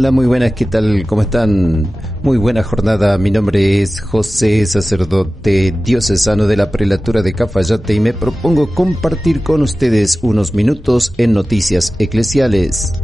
Hola, muy buenas, ¿qué tal? ¿Cómo están? Muy buena jornada, mi nombre es José, sacerdote diocesano de la prelatura de Cafayate y me propongo compartir con ustedes unos minutos en noticias eclesiales.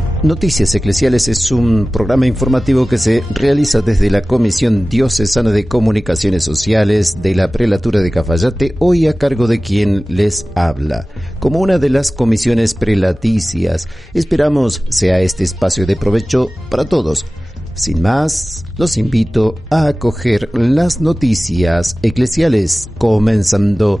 Noticias Eclesiales es un programa informativo que se realiza desde la Comisión Diocesana de Comunicaciones Sociales de la Prelatura de Cafayate, hoy a cargo de quien les habla. Como una de las comisiones prelaticias, esperamos sea este espacio de provecho para todos. Sin más, los invito a acoger las noticias eclesiales, comenzando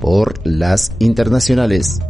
por las internacionales.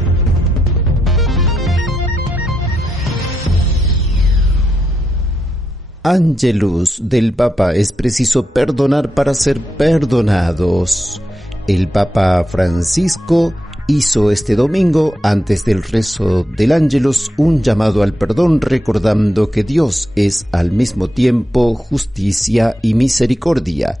Angelus del Papa es preciso perdonar para ser perdonados. El Papa Francisco hizo este domingo, antes del rezo del Ángelus, un llamado al perdón recordando que Dios es al mismo tiempo justicia y misericordia.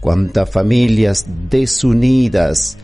Cuántas familias desunidas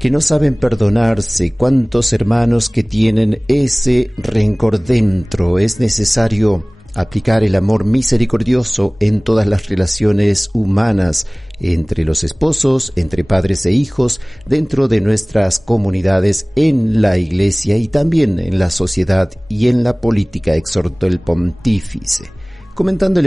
que no saben perdonarse, cuántos hermanos que tienen ese rencor dentro. Es necesario aplicar el amor misericordioso en todas las relaciones humanas, entre los esposos, entre padres e hijos, dentro de nuestras comunidades, en la iglesia y también en la sociedad y en la política, exhortó el pontífice. Comentando el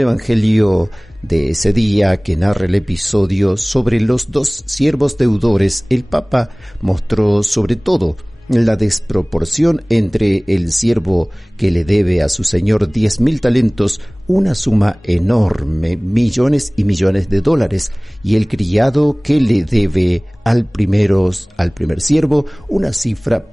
Evangelio de ese día que narra el episodio sobre los dos siervos deudores, el Papa mostró sobre todo la desproporción entre el siervo que le debe a su señor diez mil talentos, una suma enorme, millones y millones de dólares, y el criado que le debe al primeros, al primer siervo, una cifra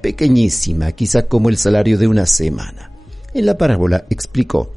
pequeñísima, quizá como el salario de una semana. En la parábola explicó,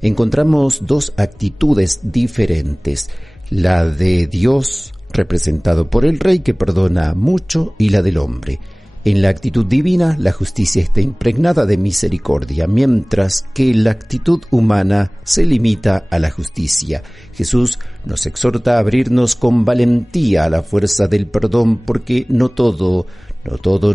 encontramos dos actitudes diferentes, la de Dios, representado por el rey que perdona mucho, y la del hombre. En la actitud divina, la justicia está impregnada de misericordia, mientras que la actitud humana se limita a la justicia. Jesús nos exhorta a abrirnos con valentía a la fuerza del perdón, porque no todo, no todo,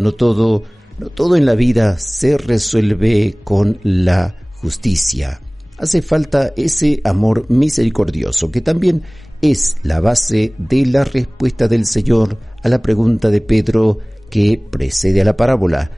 no todo, no todo en la vida se resuelve con la justicia. Hace falta ese amor misericordioso, que también es la base de la respuesta del Señor a la pregunta de Pedro, que precede a la parábola.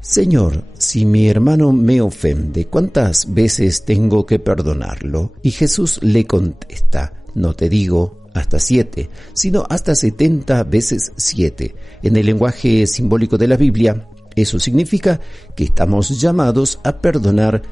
Señor, si mi hermano me ofende, ¿cuántas veces tengo que perdonarlo? Y Jesús le contesta, no te digo hasta siete, sino hasta setenta veces siete. En el lenguaje simbólico de la Biblia, eso significa que estamos llamados a perdonar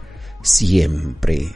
siempre.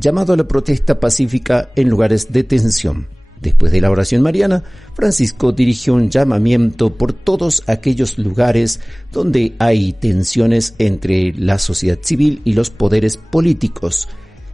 Llamado a la protesta pacífica en lugares de tensión. Después de la oración mariana, Francisco dirigió un llamamiento por todos aquellos lugares donde hay tensiones entre la sociedad civil y los poderes políticos.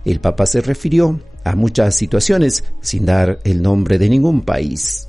El Papa se refirió a muchas situaciones sin dar el nombre de ningún país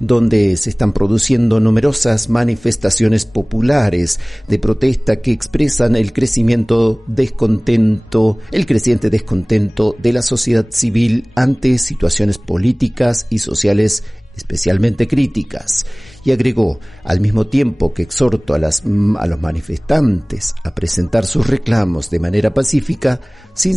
donde se están produciendo numerosas manifestaciones populares de protesta que expresan el crecimiento descontento, el creciente descontento de la sociedad civil ante situaciones políticas y sociales especialmente críticas, y agregó, al mismo tiempo que exhorto a, las, a los manifestantes a presentar sus reclamos de manera pacífica, sin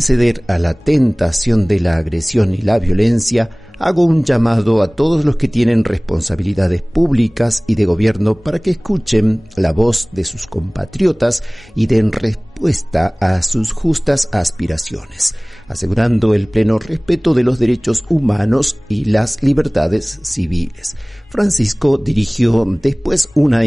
ceder a la tentación de la agresión y la violencia, hago un llamado a todos los que tienen responsabilidades públicas y de gobierno para que escuchen la voz de sus compatriotas y den respuesta a sus justas aspiraciones, asegurando el pleno respeto de los derechos humanos y las libertades civiles. Francisco dirigió después una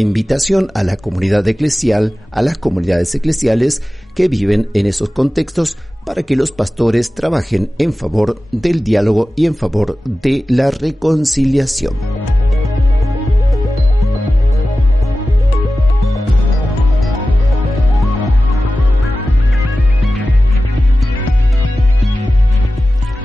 invitación a la comunidad eclesial, a las comunidades eclesiales que viven en esos contextos para que los pastores trabajen en favor del diálogo y en favor de la reconciliación.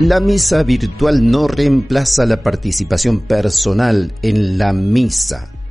La misa virtual no reemplaza la participación personal en la misa.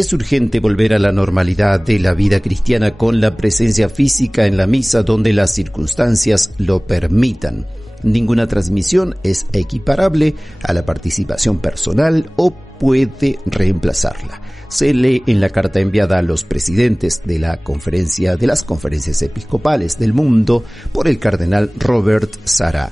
Es urgente volver a la normalidad de la vida cristiana con la presencia física en la misa donde las circunstancias lo permitan. Ninguna transmisión es equiparable a la participación personal o puede reemplazarla. Se lee en la carta enviada a los presidentes de la conferencia de las conferencias episcopales del mundo por el cardenal Robert Sara,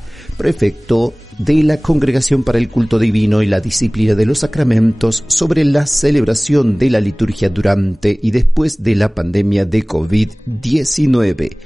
prefecto de la Congregación para el Culto Divino y la Disciplina de los Sacramentos sobre la celebración de la liturgia durante y después de la pandemia de COVID-19.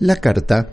La carta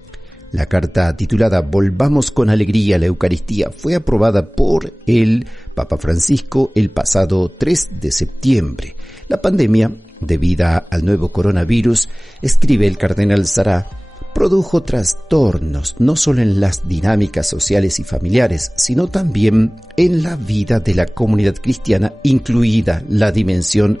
la carta titulada Volvamos con alegría a la Eucaristía fue aprobada por el Papa Francisco el pasado 3 de septiembre. La pandemia, debida al nuevo coronavirus, escribe el cardenal Sará, produjo trastornos no solo en las dinámicas sociales y familiares, sino también en la vida de la comunidad cristiana, incluida la dimensión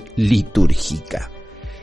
litúrgica.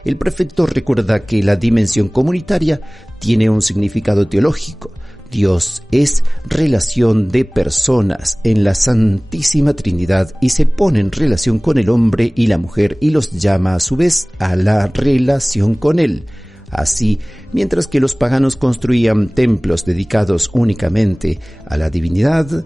El prefecto recuerda que la dimensión comunitaria tiene un significado teológico. Dios es relación de personas en la Santísima Trinidad y se pone en relación con el hombre y la mujer y los llama a su vez a la relación con Él. Así, mientras que los paganos construían templos dedicados únicamente a la divinidad,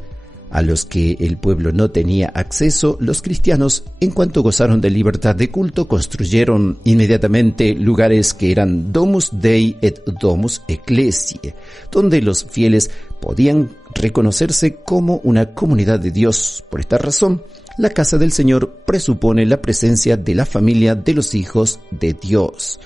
a los que el pueblo no tenía acceso, los cristianos, en cuanto gozaron de libertad de culto, construyeron inmediatamente lugares que eran Domus Dei et Domus Ecclesiae, donde los fieles podían reconocerse como una comunidad de Dios. Por esta razón, la casa del Señor presupone la presencia de la familia de los hijos de Dios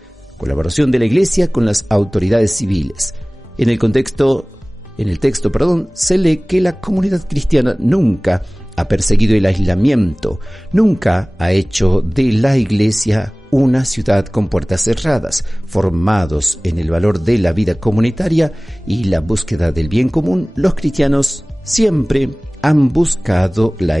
colaboración de la Iglesia con las autoridades civiles. En el contexto, en el texto, perdón, se lee que la comunidad cristiana nunca ha perseguido el aislamiento, nunca ha hecho de la Iglesia una ciudad con puertas cerradas, formados en el valor de la vida comunitaria y la búsqueda del bien común, los cristianos siempre han buscado la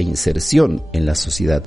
inserción en la sociedad.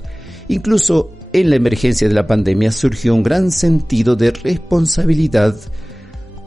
Incluso en la emergencia de la pandemia surgió un gran sentido de responsabilidad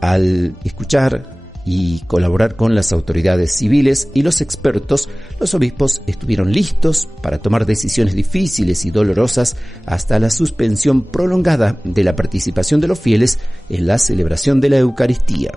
al escuchar y colaborar con las autoridades civiles y los expertos, los obispos estuvieron listos para tomar decisiones difíciles y dolorosas hasta la suspensión prolongada de la participación de los fieles en la celebración de la Eucaristía.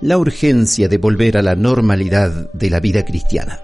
La urgencia de volver a la normalidad de la vida cristiana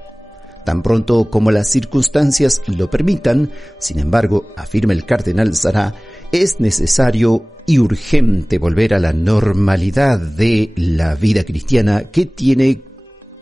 tan pronto como las circunstancias lo permitan. Sin embargo, afirma el cardenal Sará, es necesario y urgente volver a la normalidad de la vida cristiana que tiene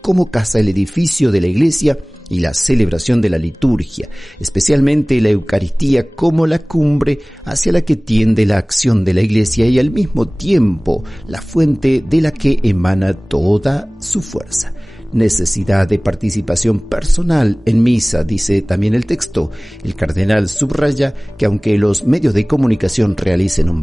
como casa el edificio de la iglesia y la celebración de la liturgia, especialmente la Eucaristía como la cumbre hacia la que tiende la acción de la iglesia y al mismo tiempo la fuente de la que emana toda su fuerza necesidad de participación personal en misa, dice también el texto. El cardenal subraya que aunque los medios de comunicación realicen un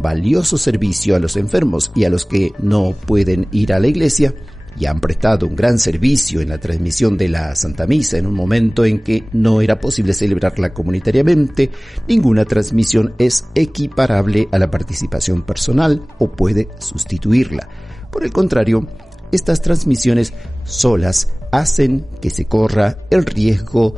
valioso servicio a los enfermos y a los que no pueden ir a la iglesia, y han prestado un gran servicio en la transmisión de la Santa Misa en un momento en que no era posible celebrarla comunitariamente, ninguna transmisión es equiparable a la participación personal o puede sustituirla. Por el contrario, estas transmisiones solas hacen que se corra el riesgo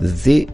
de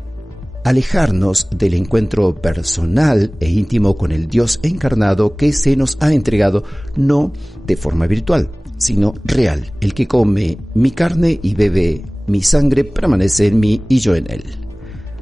alejarnos del encuentro personal e íntimo con el Dios encarnado que se nos ha entregado no de forma virtual, sino real. El que come mi carne y bebe mi sangre permanece en mí y yo en él.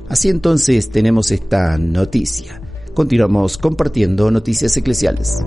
Así entonces tenemos esta noticia. Continuamos compartiendo noticias eclesiales.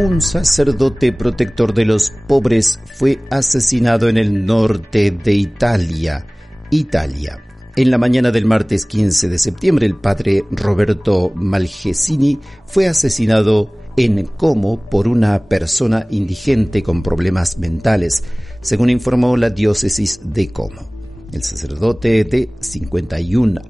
Un sacerdote protector de los pobres fue asesinado en el norte de Italia, Italia. En la mañana del martes 15 de septiembre, el padre Roberto Malgesini fue asesinado en Como por una persona indigente con problemas mentales, según informó la diócesis de Como. El sacerdote de 51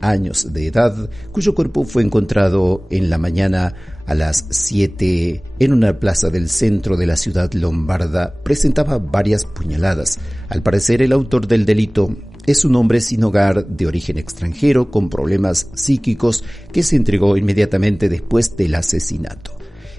años de edad, cuyo cuerpo fue encontrado en la mañana a las 7 en una plaza del centro de la ciudad lombarda, presentaba varias puñaladas. Al parecer, el autor del delito es un hombre sin hogar de origen extranjero con problemas psíquicos que se entregó inmediatamente después del asesinato.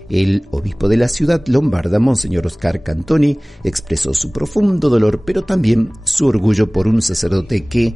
El obispo de la ciudad lombarda, Monseñor Oscar Cantoni, expresó su profundo dolor, pero también su orgullo por un sacerdote que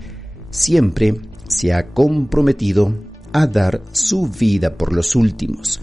siempre se ha comprometido a dar su vida por los últimos.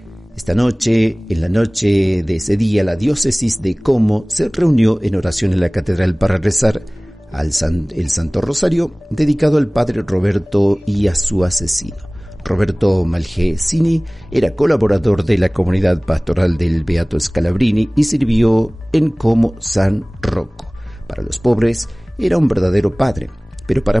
Esta noche, en la noche de ese día, la diócesis de Como se reunió en oración en la catedral para rezar al el Santo Rosario dedicado al Padre Roberto y a su asesino. Roberto Malgesini era colaborador de la comunidad pastoral del Beato Scalabrini y sirvió en como San Rocco. Para los pobres era un verdadero padre, pero para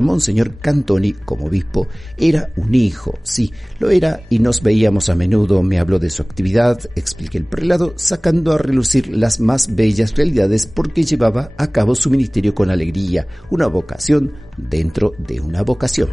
Monseñor Cantoni, como obispo, era un hijo, sí, lo era y nos veíamos a menudo, me habló de su actividad, expliqué el prelado, sacando a relucir las más bellas realidades porque llevaba a cabo su ministerio con alegría, una vocación dentro de una vocación.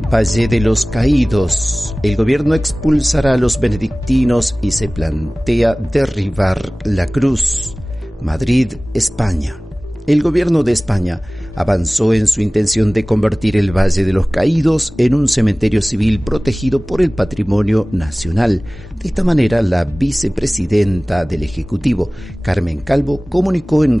Valle de los Caídos. El gobierno expulsará a los benedictinos y se plantea derribar la cruz. Madrid, España. El gobierno de España avanzó en su intención de convertir el Valle de los Caídos en un cementerio civil protegido por el patrimonio nacional. De esta manera, la vicepresidenta del Ejecutivo, Carmen Calvo, comunicó en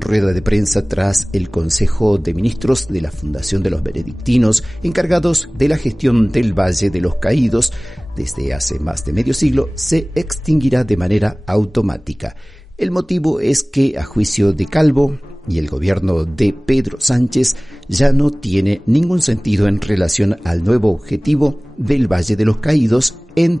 rueda de prensa tras el Consejo de Ministros de la Fundación de los Benedictinos, encargados de la gestión del Valle de los Caídos, desde hace más de medio siglo, se extinguirá de manera automática. El motivo es que, a juicio de Calvo, y el gobierno de Pedro Sánchez ya no tiene ningún sentido en relación al nuevo objetivo del Valle de los Caídos en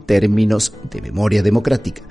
términos de memoria democrática.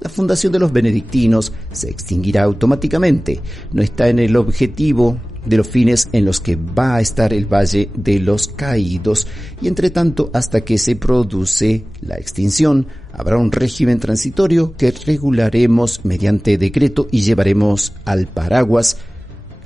La fundación de los benedictinos se extinguirá automáticamente, no está en el objetivo de los fines en los que va a estar el Valle de los Caídos y entre tanto hasta que se produce la extinción habrá un régimen transitorio que regularemos mediante decreto y llevaremos al paraguas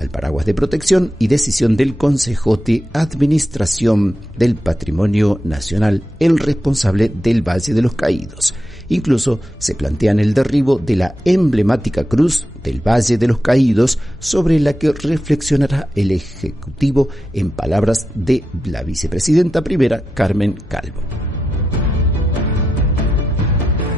al paraguas de protección y decisión del Consejo de Administración del Patrimonio Nacional, el responsable del Valle de los Caídos. Incluso se plantean el derribo de la emblemática cruz del Valle de los Caídos sobre la que reflexionará el Ejecutivo en palabras de la vicepresidenta primera Carmen Calvo.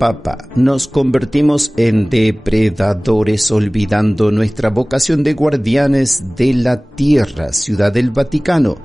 Papa, nos convertimos en depredadores olvidando nuestra vocación de guardianes de la tierra, ciudad del Vaticano.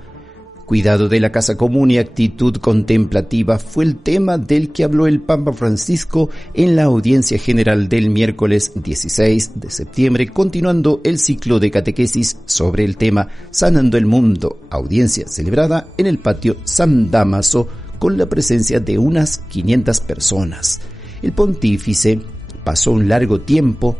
Cuidado de la casa común y actitud contemplativa fue el tema del que habló el Papa Francisco en la audiencia general del miércoles 16 de septiembre, continuando el ciclo de catequesis sobre el tema Sanando el Mundo, audiencia celebrada en el patio San Damaso con la presencia de unas 500 personas. El pontífice pasó un largo tiempo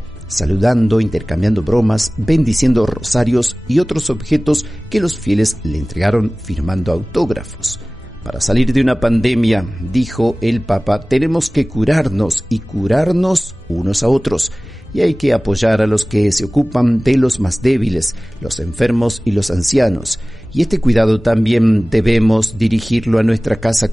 saludando, intercambiando bromas, bendiciendo rosarios y otros objetos que los fieles le entregaron firmando autógrafos. Para salir de una pandemia, dijo el Papa, tenemos que curarnos y curarnos unos a otros. Y hay que apoyar a los que se ocupan de los más débiles, los enfermos y los ancianos. Y este cuidado también debemos dirigirlo a nuestra casa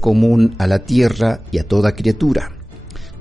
común, a la tierra y a toda criatura.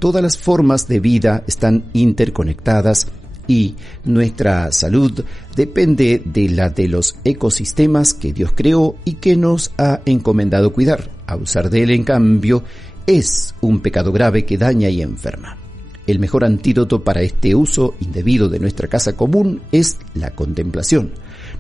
Todas las formas de vida están interconectadas y nuestra salud depende de la de los ecosistemas que Dios creó y que nos ha encomendado cuidar. Abusar de él, en cambio, es un pecado grave que daña y enferma. El mejor antídoto para este uso indebido de nuestra casa común es la contemplación.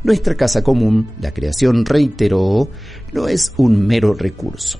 Nuestra casa común, la creación reiteró, no es un mero recurso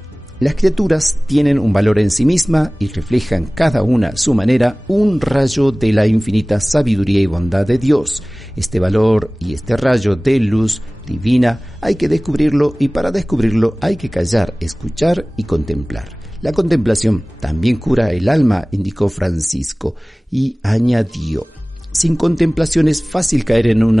Las criaturas tienen un valor en sí misma y reflejan cada una a su manera un rayo de la infinita sabiduría y bondad de Dios. Este valor y este rayo de luz divina hay que descubrirlo y para descubrirlo hay que callar, escuchar y contemplar. La contemplación también cura el alma, indicó Francisco, y añadió, sin contemplación es fácil caer en un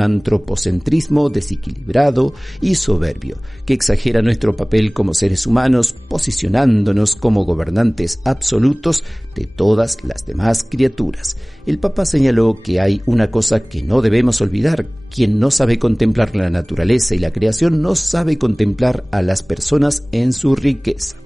antropocentrismo desequilibrado y soberbio, que exagera nuestro papel como seres humanos, posicionándonos como gobernantes absolutos de todas las demás criaturas. El Papa señaló que hay una cosa que no debemos olvidar. Quien no sabe contemplar la naturaleza y la creación no sabe contemplar a las personas en su riqueza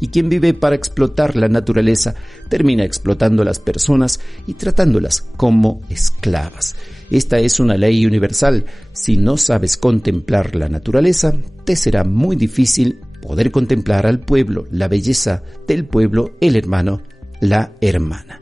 y quien vive para explotar la naturaleza termina explotando a las personas y tratándolas como esclavas. Esta es una ley universal. Si no sabes contemplar la naturaleza, te será muy difícil poder contemplar al pueblo, la belleza del pueblo, el hermano, la hermana.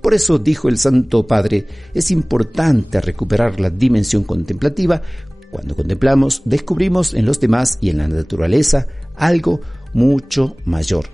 Por eso dijo el Santo Padre, es importante recuperar la dimensión contemplativa. Cuando contemplamos, descubrimos en los demás y en la naturaleza algo mucho mayor,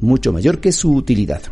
mucho mayor que su utilidad.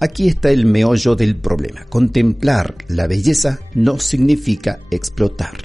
Aquí está el meollo del problema. Contemplar la belleza no significa explotar.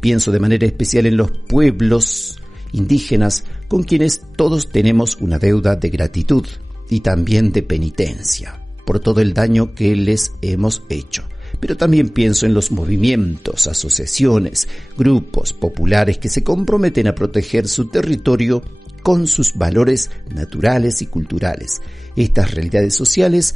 Pienso de manera especial en los pueblos indígenas con quienes todos tenemos una deuda de gratitud y también de penitencia por todo el daño que les hemos hecho. Pero también pienso en los movimientos, asociaciones, grupos populares que se comprometen a proteger su territorio con sus valores naturales y culturales. Estas realidades sociales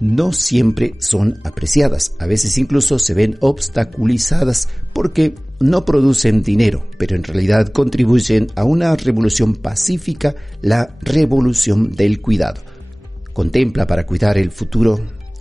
no siempre son apreciadas, a veces incluso se ven obstaculizadas porque no producen dinero, pero en realidad contribuyen a una revolución pacífica, la revolución del cuidado. Contempla para cuidar el futuro,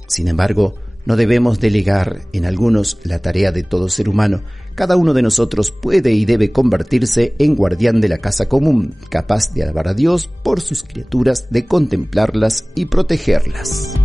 sin embargo, no debemos delegar en algunos la tarea de todo ser humano. Cada uno de nosotros puede y debe convertirse en guardián de la casa común, capaz de alabar a Dios por sus criaturas, de contemplarlas y protegerlas.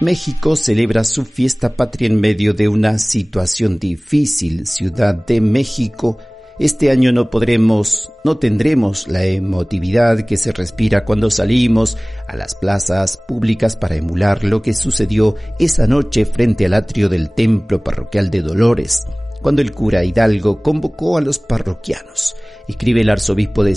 México celebra su fiesta patria en medio de una situación difícil. Ciudad de México este año no podremos, no tendremos la emotividad que se respira cuando salimos a las plazas públicas para emular lo que sucedió esa noche frente al atrio del templo parroquial de Dolores, cuando el cura Hidalgo convocó a los parroquianos. Escribe el arzobispo de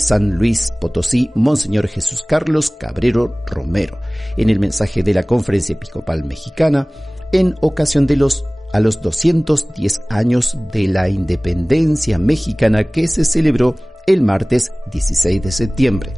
San Luis Potosí, Monseñor Jesús Carlos Cabrero Romero, en el mensaje de la Conferencia Episcopal Mexicana, en ocasión de los a los 210 años de la independencia mexicana que se celebró el martes 16 de septiembre.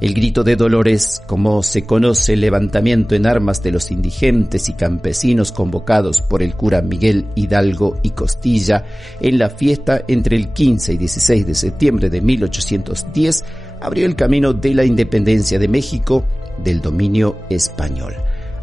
El grito de Dolores, como se conoce el levantamiento en armas de los indigentes y campesinos convocados por el cura Miguel Hidalgo y Costilla en la fiesta entre el 15 y 16 de septiembre de 1810, abrió el camino de la independencia de México del dominio español.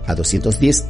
A 210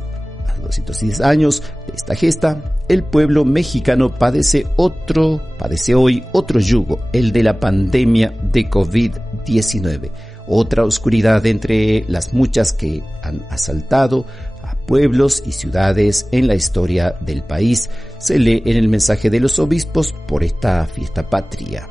210 años de esta gesta, el pueblo mexicano padece otro, padece hoy otro yugo, el de la pandemia de COVID-19. Otra oscuridad entre las muchas que han asaltado a pueblos y ciudades en la historia del país, se lee en el mensaje de los obispos por esta fiesta patria.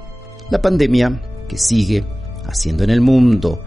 La pandemia que sigue haciendo en el mundo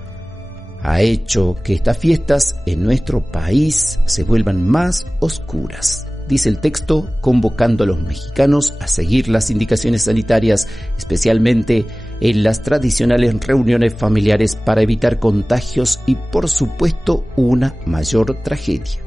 ha hecho que estas fiestas en nuestro país se vuelvan más oscuras. Dice el texto, convocando a los mexicanos a seguir las indicaciones sanitarias, especialmente en las tradicionales reuniones familiares para evitar contagios y por supuesto una mayor tragedia.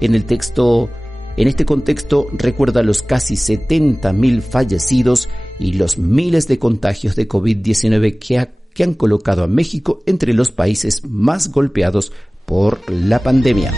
En el texto, en este contexto recuerda los casi 70.000 fallecidos y los miles de contagios de COVID-19 que que han colocado a México entre los países más golpeados por la pandemia.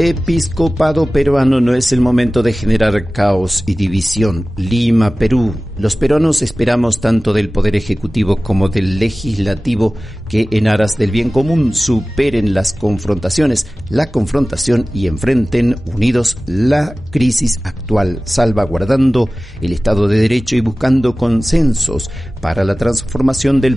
Episcopado peruano no es el momento de generar caos y división. Lima, Perú. Los peruanos esperamos tanto del Poder Ejecutivo como del Legislativo que en aras del bien común superen las confrontaciones, la confrontación y enfrenten unidos la crisis actual, salvaguardando el Estado de Derecho y buscando consensos para la transformación del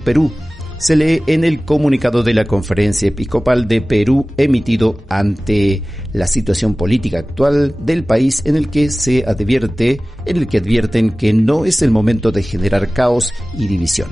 Perú se lee en el comunicado de la Conferencia Episcopal de Perú emitido ante la situación política actual del país en el que se advierte, en el que advierten que no es el momento de generar caos y división.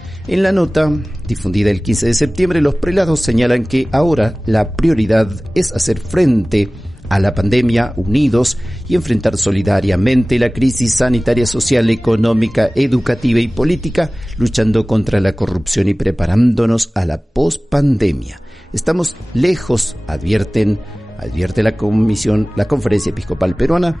En la nota, difundida el 15 de septiembre, los prelados señalan que ahora la prioridad es hacer frente a la pandemia unidos y enfrentar solidariamente la crisis sanitaria, social, económica, educativa y política, luchando contra la corrupción y preparándonos a la pospandemia. Estamos lejos, advierten advierte la comisión, la Conferencia Episcopal Peruana,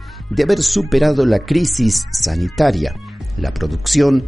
de haber superado la crisis sanitaria. La producción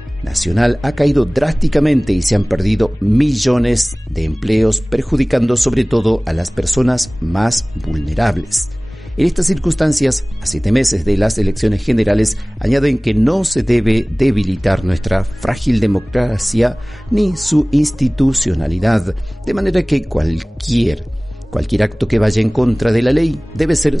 nacional ha caído drásticamente y se han perdido millones de empleos, perjudicando sobre todo a las personas más vulnerables. En estas circunstancias, a siete meses de las elecciones generales, añaden que no se debe debilitar nuestra frágil democracia ni su institucionalidad, de manera que cualquier Cualquier acto que vaya en contra de la ley debe ser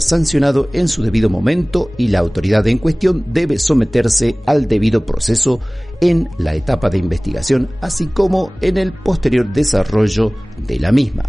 sancionado en su debido momento y la autoridad en cuestión debe someterse al debido proceso en la etapa de investigación, así como en el posterior desarrollo de la misma.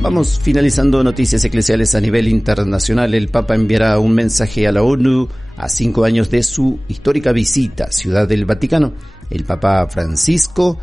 Vamos finalizando noticias eclesiales a nivel internacional. El Papa enviará un mensaje a la ONU a cinco años de su histórica visita a Ciudad del Vaticano. El Papa Francisco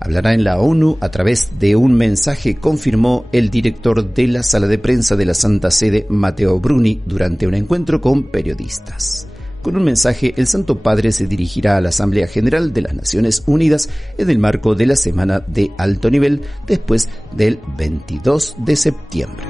hablará en la ONU a través de un mensaje, confirmó el director de la sala de prensa de la Santa Sede, Matteo Bruni, durante un encuentro con periodistas. Con un mensaje, el Santo Padre se dirigirá a la Asamblea General de las Naciones Unidas en el marco de la Semana de Alto Nivel después del 22 de septiembre.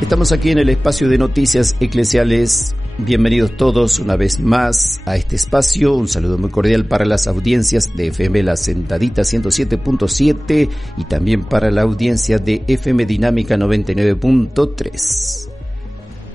Estamos aquí en el espacio de noticias eclesiales Bienvenidos todos una vez más a este espacio. Un saludo muy cordial para las audiencias de FM La Sentadita 107.7 y también para la audiencia de FM Dinámica 99.3.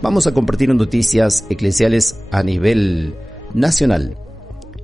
Vamos a compartir noticias eclesiales a nivel nacional.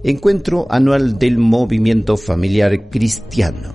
Encuentro anual del Movimiento Familiar Cristiano.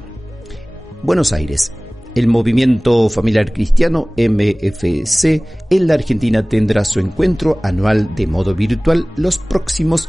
Buenos Aires, el movimiento familiar cristiano MFC en la Argentina tendrá su encuentro anual de modo virtual los próximos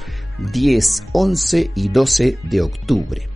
10, 11 y 12 de octubre.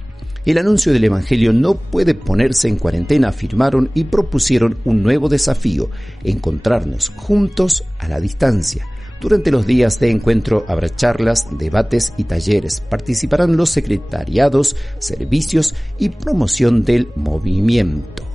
El anuncio del Evangelio no puede ponerse en cuarentena, afirmaron y propusieron un nuevo desafío, encontrarnos juntos a la distancia. Durante los días de encuentro habrá charlas, debates y talleres. Participarán los secretariados, servicios y promoción del movimiento.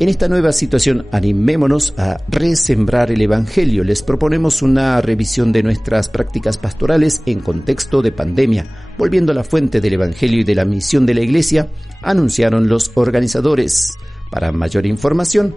En esta nueva situación animémonos a resembrar el Evangelio. Les proponemos una revisión de nuestras prácticas pastorales en contexto de pandemia. Volviendo a la fuente del Evangelio y de la misión de la Iglesia, anunciaron los organizadores. Para mayor información,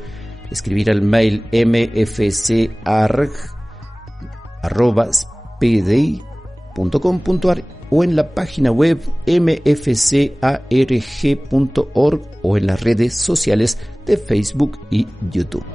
escribir al mail mfcarg.pdi.com.ar o en la página web mfcarg.org o en las redes sociales de Facebook y YouTube.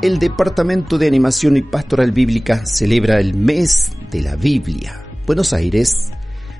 El Departamento de Animación y Pastoral Bíblica celebra el mes de la Biblia. Buenos Aires,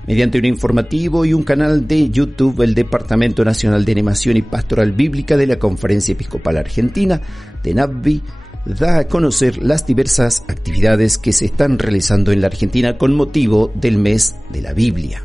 mediante un informativo y un canal de YouTube, el Departamento Nacional de Animación y Pastoral Bíblica de la Conferencia Episcopal Argentina, de NAVBI, da a conocer las diversas actividades que se están realizando en la Argentina con motivo del mes de la Biblia.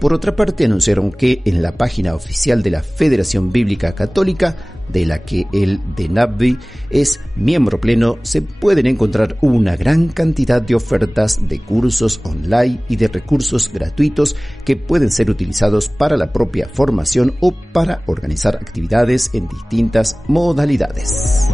Por otra parte, anunciaron que en la página oficial de la Federación Bíblica Católica, de la que el DENABVI es miembro pleno, se pueden encontrar una gran cantidad de ofertas de cursos online y de recursos gratuitos que pueden ser utilizados para la propia formación o para organizar actividades en distintas modalidades.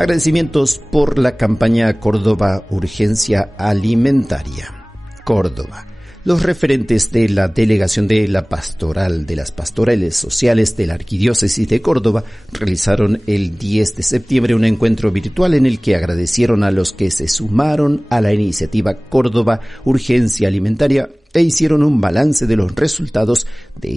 Agradecimientos por la campaña Córdoba Urgencia Alimentaria. Córdoba. Los referentes de la delegación de la pastoral de las pastorales sociales de la Arquidiócesis de Córdoba realizaron el 10 de septiembre un encuentro virtual en el que agradecieron a los que se sumaron a la iniciativa Córdoba Urgencia Alimentaria e hicieron un balance de los resultados de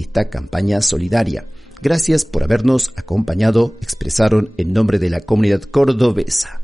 esta campaña solidaria. Gracias por habernos acompañado, expresaron en nombre de la comunidad cordobesa.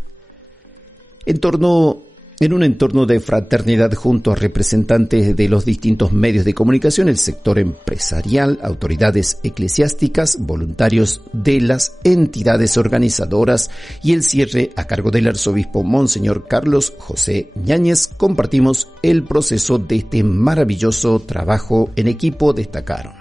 En torno en un entorno de fraternidad junto a representantes de los distintos medios de comunicación, el sector empresarial, autoridades eclesiásticas, voluntarios de las entidades organizadoras y el cierre a cargo del arzobispo Monseñor Carlos José Ñáñez, compartimos el proceso de este maravilloso trabajo en equipo, destacaron.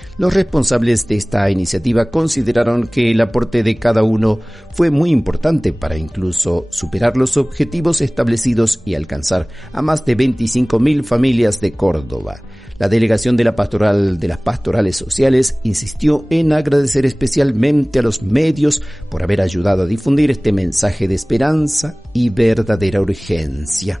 Los responsables de esta iniciativa consideraron que el aporte de cada uno fue muy importante para incluso superar los objetivos establecidos y alcanzar a más de 25.000 familias de Córdoba. La delegación de la pastoral de las pastorales sociales insistió en agradecer especialmente a los medios por haber ayudado a difundir este mensaje de esperanza y verdadera urgencia.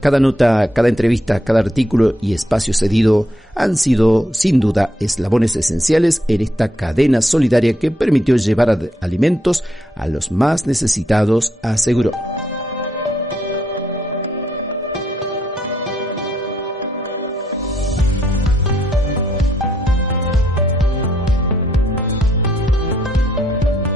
Cada nota, cada entrevista, cada artículo y espacio cedido han sido, sin duda, eslabones esenciales en esta cadena solidaria que permitió llevar alimentos a los más necesitados, aseguró.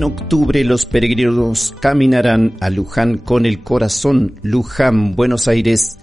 En octubre los peregrinos caminarán a Luján con el corazón. Luján, Buenos Aires.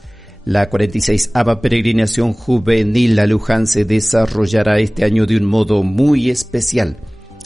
La 46 ava peregrinación juvenil a Luján se desarrollará este año de un modo muy especial.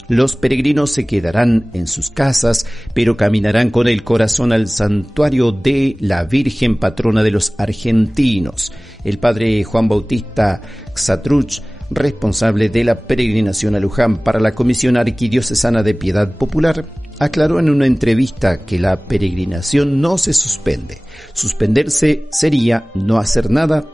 Los peregrinos se quedarán en sus casas, pero caminarán con el corazón al santuario de la Virgen Patrona de los Argentinos. El padre Juan Bautista Xatruch responsable de la peregrinación a Luján para la Comisión Arquidiocesana de Piedad Popular, aclaró en una entrevista que la peregrinación no se suspende. Suspenderse sería no hacer nada,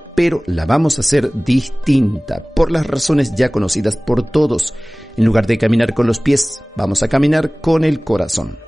pero la vamos a hacer distinta por las razones ya conocidas por todos. En lugar de caminar con los pies, vamos a caminar con el corazón.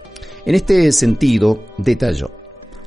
En este sentido, detalló,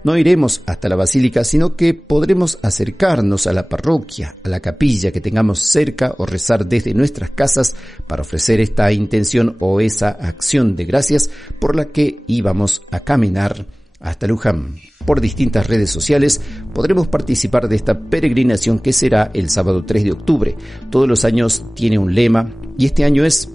no iremos hasta la basílica, sino que podremos acercarnos a la parroquia, a la capilla que tengamos cerca o rezar desde nuestras casas para ofrecer esta intención o esa acción de gracias por la que íbamos a caminar hasta Luján. Por distintas redes sociales podremos participar de esta peregrinación que será el sábado 3 de octubre. Todos los años tiene un lema y este año es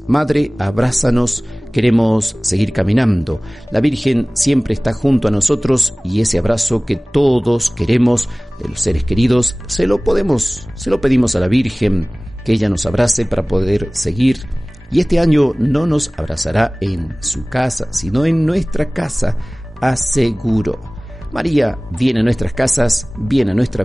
Madre, abrázanos, queremos seguir caminando. La Virgen siempre está junto a nosotros y ese abrazo que todos queremos de los seres queridos, se lo podemos, se lo pedimos a la Virgen, que ella nos abrace para poder seguir. Y este año no nos abrazará en su casa, sino en nuestra casa, aseguro. María viene a nuestras casas, viene a nuestra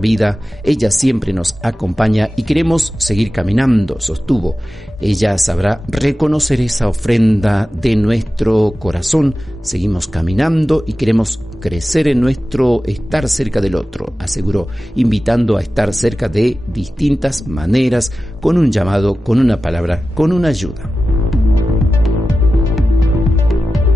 vida, ella siempre nos acompaña y queremos seguir caminando, sostuvo. Ella sabrá reconocer esa ofrenda de nuestro corazón, seguimos caminando y queremos crecer en nuestro estar cerca del otro, aseguró, invitando a estar cerca de distintas maneras, con un llamado, con una palabra, con una ayuda.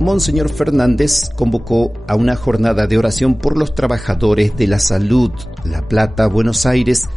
Monseñor Fernández convocó a una jornada de oración por los trabajadores de la salud, La Plata, Buenos Aires.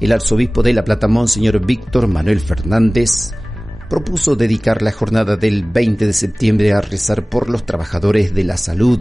El arzobispo de La Plata, Monseñor Víctor Manuel Fernández, propuso dedicar la jornada del 20 de septiembre a rezar por los trabajadores de la salud.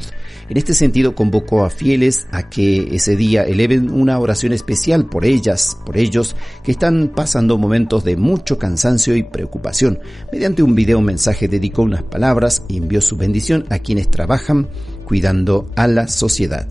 En este sentido convocó a fieles a que ese día eleven una oración especial por ellas, por ellos que están pasando momentos de mucho cansancio y preocupación. Mediante un video mensaje dedicó unas palabras y envió su bendición a quienes trabajan cuidando a la sociedad.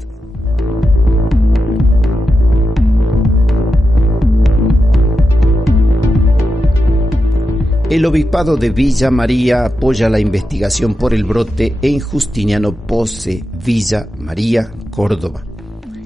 El obispado de Villa María apoya la investigación por el brote en Justiniano Pose, Villa María, Córdoba.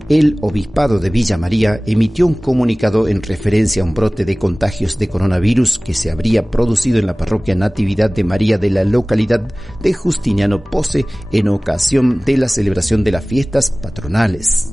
El obispado de Villa María emitió un comunicado en referencia a un brote de contagios de coronavirus que se habría producido en la parroquia Natividad de María de la localidad de Justiniano Pose en ocasión de la celebración de las fiestas patronales.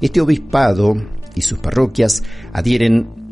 Este obispado y sus parroquias adhieren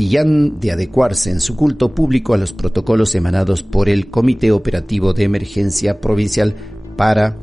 y han de adecuarse en su culto público a los protocolos emanados por el Comité Operativo de Emergencia Provincial para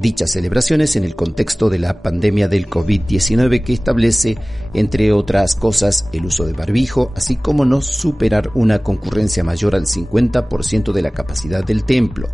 dichas celebraciones en el contexto de la pandemia del COVID-19 que establece, entre otras cosas, el uso de barbijo, así como no superar una concurrencia mayor al 50% de la capacidad del templo.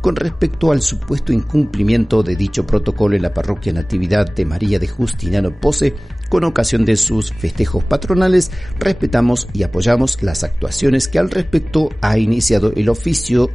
Con respecto al supuesto incumplimiento de dicho protocolo en la parroquia Natividad de María de Justiniano Pose, con ocasión de sus festejos patronales, respetamos y apoyamos las actuaciones que al respecto ha iniciado el oficio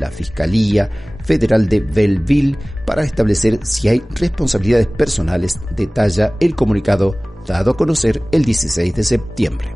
la Fiscalía Federal de Belleville para establecer si hay responsabilidades personales, detalla el comunicado dado a conocer el 16 de septiembre.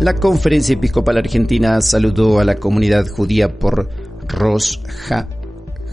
La Conferencia Episcopal Argentina saludó a la comunidad judía por Rosh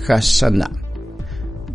Hashanah,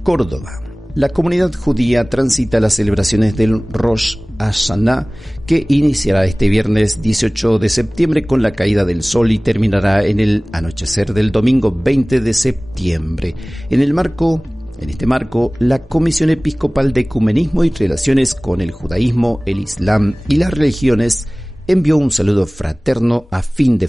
Córdoba. La comunidad judía transita las celebraciones del Rosh Hashanah, que iniciará este viernes 18 de septiembre con la caída del sol y terminará en el anochecer del domingo 20 de septiembre. En el marco en este marco, la Comisión Episcopal de Ecumenismo y Relaciones con el Judaísmo, el Islam y las religiones envió un saludo fraterno a fin de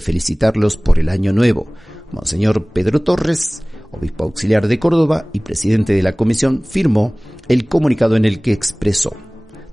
felicitarlos por el año nuevo. Monseñor Pedro Torres obispo auxiliar de Córdoba y presidente de la comisión, firmó el comunicado en el que expresó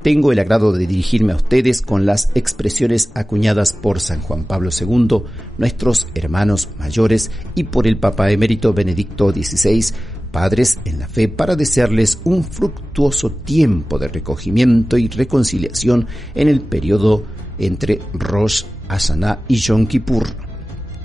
tengo el agrado de dirigirme a ustedes con las expresiones acuñadas por San Juan Pablo II, nuestros hermanos mayores, y por el Papa emérito Benedicto XVI, padres en la fe, para desearles un fructuoso tiempo de recogimiento y reconciliación en el periodo entre Rosh Hashanah y Yom Kippur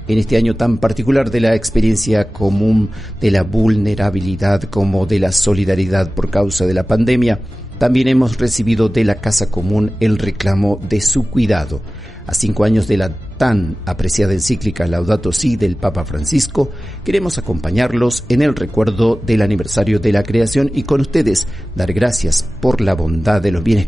en este año tan particular de la experiencia común de la vulnerabilidad como de la solidaridad por causa de la pandemia, también hemos recibido de la Casa Común el reclamo de su cuidado. A cinco años de la tan apreciada encíclica Laudato Si del Papa Francisco, queremos acompañarlos en el recuerdo del aniversario de la creación y con ustedes dar gracias por la bondad de los bienes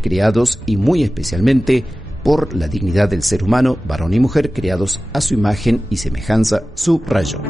creados y muy especialmente por la dignidad del ser humano, varón y mujer, creados a su imagen y semejanza, subrayó.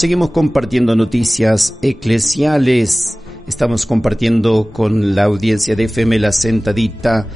Seguimos compartiendo noticias eclesiales. Estamos compartiendo con la audiencia de FM La Sentadita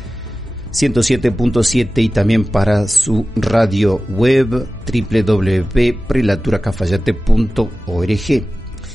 107.7 y también para su radio web www.prelaturacafayate.org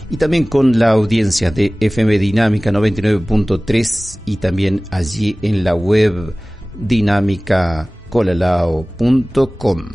y también con la audiencia de FM Dinámica 99.3 y también allí en la web dinámicacolalao.com.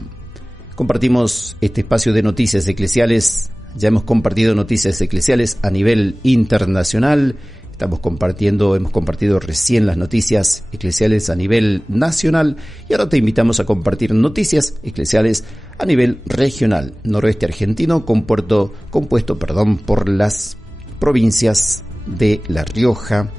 Compartimos este espacio de noticias eclesiales ya hemos compartido noticias eclesiales a nivel internacional. Estamos compartiendo, hemos compartido recién las noticias eclesiales a nivel nacional y ahora te invitamos a compartir noticias eclesiales a nivel regional, noroeste argentino, compuesto, perdón, por las provincias de La Rioja,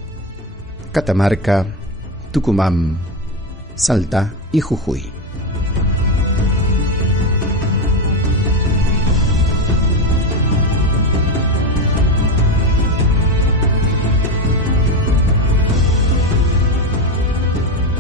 Catamarca, Tucumán, Salta y Jujuy.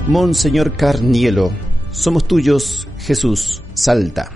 Monseñor Carnielo, somos tuyos, Jesús, Salta.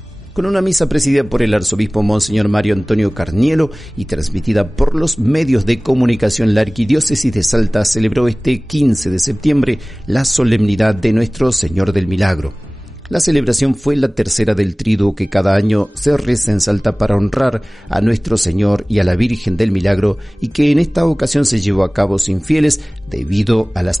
Con una misa presidida por el arzobispo Monseñor Mario Antonio Carnielo y transmitida por los medios de comunicación, la Arquidiócesis de Salta celebró este 15 de septiembre la solemnidad de Nuestro Señor del Milagro. La celebración fue la tercera del triduo que cada año se reza en Salta para honrar a nuestro Señor y a la Virgen del Milagro y que en esta ocasión se llevó a cabo sin fieles debido a las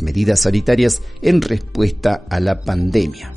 medidas sanitarias en respuesta a la pandemia.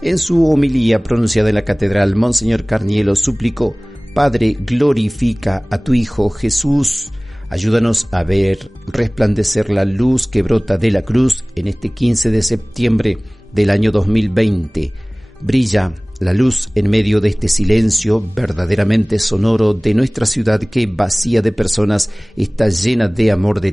En su homilía pronunciada en la catedral, Monseñor Carnielo suplicó, Padre, glorifica a tu Hijo Jesús. Ayúdanos a ver resplandecer la luz que brota de la cruz en este 15 de septiembre del año 2020. Brilla la luz en medio de este silencio verdaderamente sonoro de nuestra ciudad que vacía de personas está llena de amor de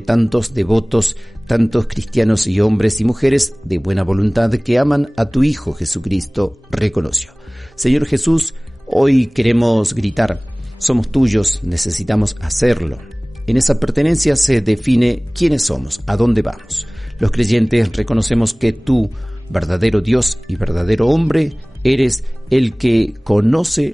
tantos devotos, tantos cristianos y hombres y mujeres de buena voluntad que aman a tu Hijo Jesucristo, reconoció. Señor Jesús, hoy queremos gritar, somos tuyos, necesitamos hacerlo. En esa pertenencia se define quiénes somos, a dónde vamos. Los creyentes reconocemos que tú, verdadero Dios y verdadero hombre, eres el que conoce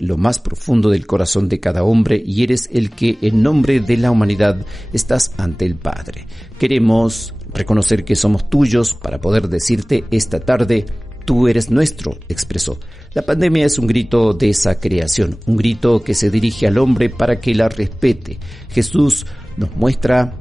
lo más profundo del corazón de cada hombre y eres el que en nombre de la humanidad estás ante el Padre. Queremos reconocer que somos tuyos para poder decirte esta tarde, tú eres nuestro, expresó. La pandemia es un grito de esa creación, un grito que se dirige al hombre para que la respete. Jesús nos muestra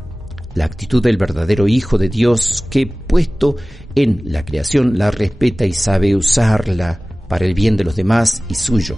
la actitud del verdadero Hijo de Dios que puesto en la creación la respeta y sabe usarla para el bien de los demás y suyo.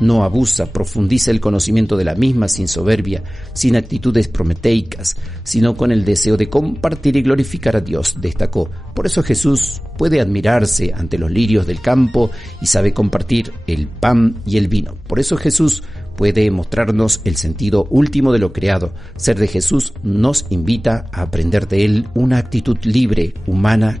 No abusa, profundiza el conocimiento de la misma sin soberbia, sin actitudes prometeicas, sino con el deseo de compartir y glorificar a Dios, destacó. Por eso Jesús puede admirarse ante los lirios del campo y sabe compartir el pan y el vino. Por eso Jesús puede mostrarnos el sentido último de lo creado. Ser de Jesús nos invita a aprender de Él una actitud libre, humana,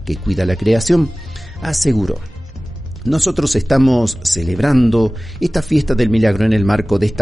que cuida la creación. Aseguró. Nosotros estamos celebrando esta fiesta del milagro en el marco de,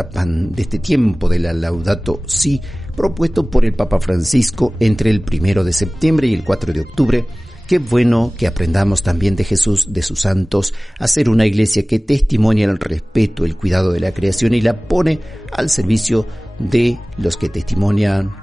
este tiempo de la Laudato Si, propuesto por el Papa Francisco entre el primero de septiembre y el 4 de octubre. Qué bueno que aprendamos también de Jesús, de sus santos, a ser una iglesia que testimonia el respeto, el cuidado de la creación y la pone al servicio de los que testimonian,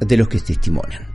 de los que testimonian.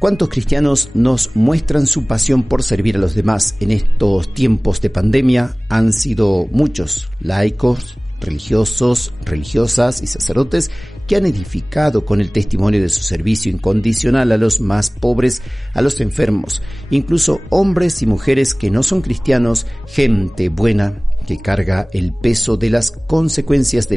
¿Cuántos cristianos nos muestran su pasión por servir a los demás en estos tiempos de pandemia? Han sido muchos laicos, religiosos, religiosas y sacerdotes que han edificado con el testimonio de su servicio incondicional a los más pobres, a los enfermos, incluso hombres y mujeres que no son cristianos, gente buena que carga el peso de las consecuencias de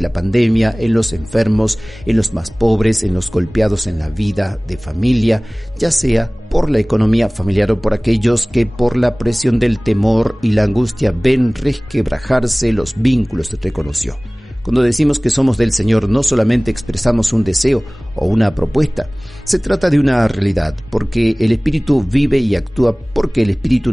la pandemia en los enfermos, en los más pobres, en los golpeados en la vida de familia, ya sea por la economía familiar o por aquellos que por la presión del temor y la angustia ven resquebrajarse los vínculos, se reconoció. Cuando decimos que somos del Señor no solamente expresamos un deseo o una propuesta, se trata de una realidad, porque el Espíritu vive y actúa porque el Espíritu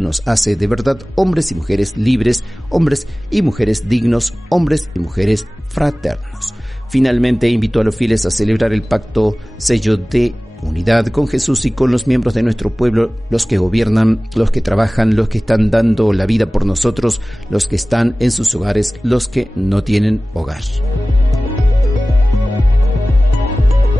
nos hace de verdad hombres y mujeres libres, hombres y mujeres dignos, hombres y mujeres fraternos. Finalmente invito a los fieles a celebrar el pacto sello de unidad con Jesús y con los miembros de nuestro pueblo, los que gobiernan, los que trabajan, los que están dando la vida por nosotros, los que están en sus hogares, los que no tienen hogar.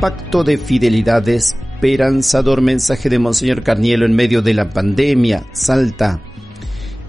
Pacto de fidelidad esperanzador mensaje de Monseñor Carnielo en medio de la pandemia. Salta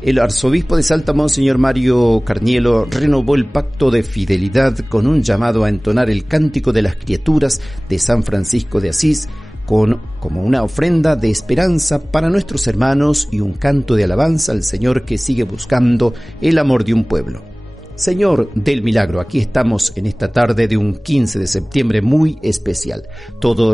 el arzobispo de Salta, Monseñor Mario Carnielo, renovó el pacto de fidelidad con un llamado a entonar el cántico de las criaturas de San Francisco de Asís con, como una ofrenda de esperanza para nuestros hermanos y un canto de alabanza al Señor que sigue buscando el amor de un pueblo. Señor del Milagro, aquí estamos en esta tarde de un 15 de septiembre muy especial. Todo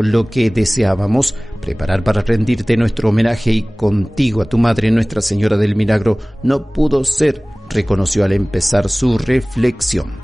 lo que deseábamos preparar para rendirte nuestro homenaje y contigo a tu Madre Nuestra Señora del Milagro no pudo ser, reconoció al empezar su reflexión.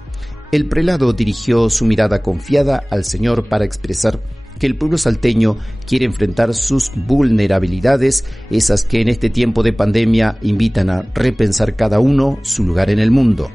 El prelado dirigió su mirada confiada al Señor para expresar que el pueblo salteño quiere enfrentar sus vulnerabilidades, esas que en este tiempo de pandemia invitan a repensar cada uno su lugar en el mundo.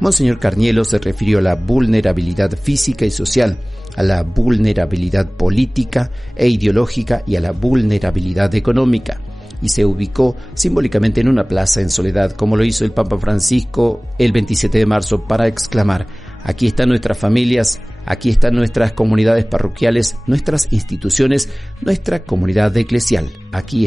Monseñor Carnielo se refirió a la vulnerabilidad física y social, a la vulnerabilidad política e ideológica y a la vulnerabilidad económica y se ubicó simbólicamente en una plaza en soledad, como lo hizo el Papa Francisco el 27 de marzo, para exclamar, aquí están nuestras familias, aquí están nuestras comunidades parroquiales, nuestras instituciones, nuestra comunidad eclesial, aquí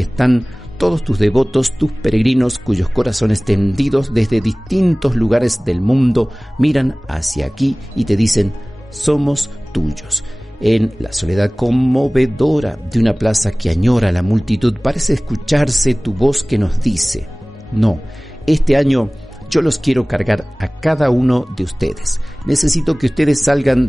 están todos tus devotos, tus peregrinos cuyos corazones tendidos desde distintos lugares del mundo miran hacia aquí y te dicen, somos tuyos. En la soledad conmovedora de una plaza que añora la multitud parece escucharse tu voz que nos dice, no, este año yo los quiero cargar a cada uno de ustedes. Necesito que ustedes salgan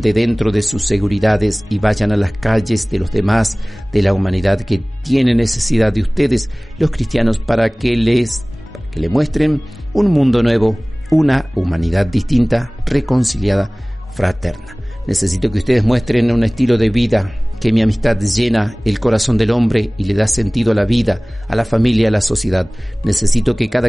de dentro de sus seguridades y vayan a las calles de los demás, de la humanidad que tiene necesidad de ustedes, los cristianos, para que les, que le muestren un mundo nuevo, una humanidad distinta, reconciliada, fraterna. Necesito que ustedes muestren un estilo de vida que mi amistad llena el corazón del hombre y le da sentido a la vida, a la familia, a la sociedad. Necesito que cada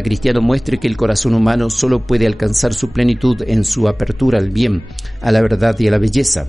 cristiano muestre que el corazón humano solo puede alcanzar su plenitud en su apertura al bien, a la verdad y a la belleza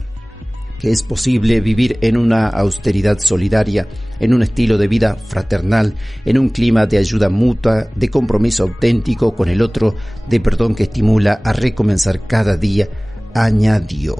que es posible vivir en una austeridad solidaria, en un estilo de vida fraternal, en un clima de ayuda mutua, de compromiso auténtico con el otro, de perdón que estimula a recomenzar cada día, añadió.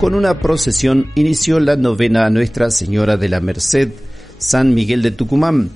Con una procesión inició la novena a Nuestra Señora de la Merced, San Miguel de Tucumán,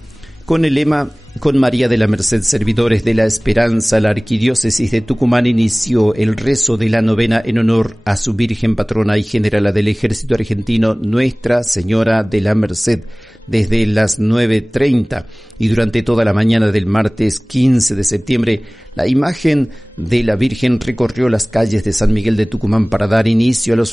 con el lema con María de la Merced, servidores de la esperanza, la arquidiócesis de Tucumán inició el rezo de la novena en honor a su Virgen patrona y generala del ejército argentino, Nuestra Señora de la Merced, desde las 9.30 y durante toda la mañana del martes 15 de septiembre, la imagen de la Virgen recorrió las calles de San Miguel de Tucumán para dar inicio a los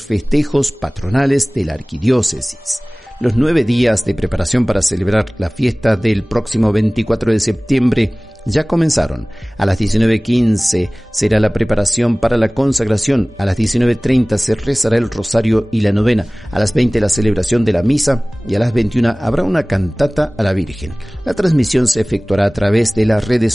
festejos patronales de la arquidiócesis. Los nueve días de preparación para celebrar la fiesta del próximo 24 de septiembre ya comenzaron. A las 19.15 será la preparación para la consagración. A las 19.30 se rezará el rosario y la novena. A las 20 la celebración de la misa y a las 21 habrá una cantata a la Virgen. La transmisión se efectuará a través de las redes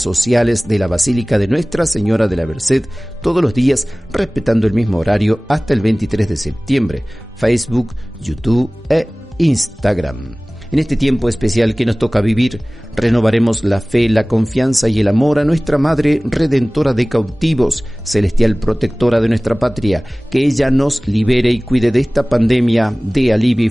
sociales de la Basílica de Nuestra Señora de la Merced todos los días respetando el mismo horario hasta el 23 de septiembre. Facebook, YouTube e Instagram. En este tiempo especial que nos toca vivir, renovaremos la fe, la confianza y el amor a nuestra Madre Redentora de cautivos, celestial protectora de nuestra patria, que ella nos libere y cuide de esta pandemia, dé alivio y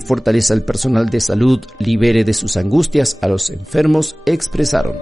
fortaleza al personal de salud, libere de sus angustias a los enfermos, expresaron.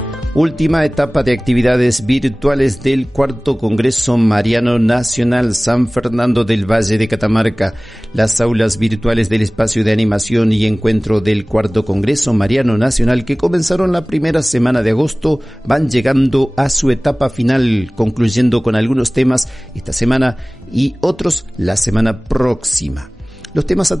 Última etapa de actividades virtuales del cuarto Congreso Mariano Nacional San Fernando del Valle de Catamarca. Las aulas virtuales del espacio de animación y encuentro del cuarto Congreso Mariano Nacional que comenzaron la primera semana de agosto van llegando a su etapa final, concluyendo con algunos temas esta semana y otros la semana próxima. Los temas a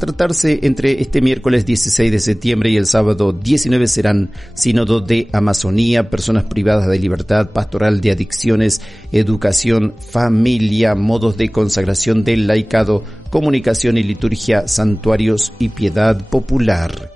tratarse entre este miércoles 16 de septiembre y el sábado 19 serán Sínodo de Amazonía, personas privadas de libertad, pastoral de adicciones, educación, familia, modos de consagración del laicado, comunicación y liturgia, santuarios y piedad popular.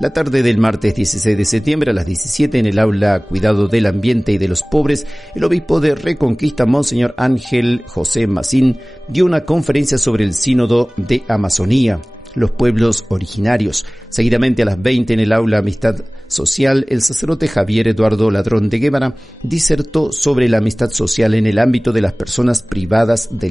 La tarde del martes 16 de septiembre a las 17 en el aula Cuidado del Ambiente y de los Pobres, el obispo de Reconquista, Monseñor Ángel José Macín, dio una conferencia sobre el sínodo de Amazonía los pueblos originarios. Seguidamente a las 20 en el aula Amistad Social, el sacerdote Javier Eduardo Ladrón de Guevara disertó sobre la amistad social en el ámbito de las personas privadas de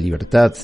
libertad.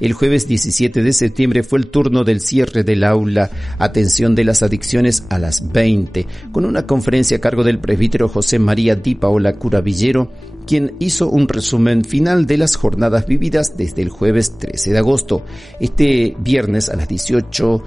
El jueves 17 de septiembre fue el turno del cierre del aula. Atención de las Adicciones a las 20, con una conferencia a cargo del presbítero José María Di Paola Curavillero, quien hizo un resumen final de las jornadas vividas desde el jueves 13 de agosto. Este viernes a las 18,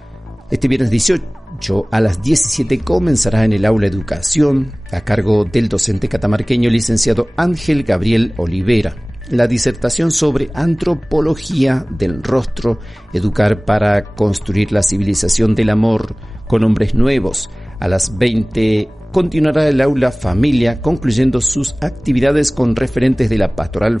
este viernes 18 a las 17 comenzará en el aula Educación a cargo del docente catamarqueño licenciado Ángel Gabriel Olivera la disertación sobre antropología del rostro, educar para construir la civilización del amor con hombres nuevos. A las 20 continuará el aula familia concluyendo sus actividades con referentes de la pastoral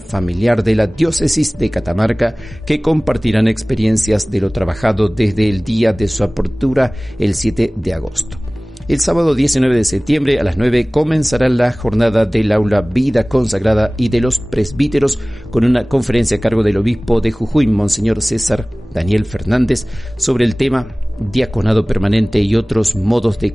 familiar de la diócesis de Catamarca que compartirán experiencias de lo trabajado desde el día de su apertura el 7 de agosto. El sábado 19 de septiembre a las 9 comenzará la jornada del aula Vida Consagrada y de los presbíteros con una conferencia a cargo del obispo de Jujuy, Monseñor César Daniel Fernández, sobre el tema diaconado permanente y otros modos de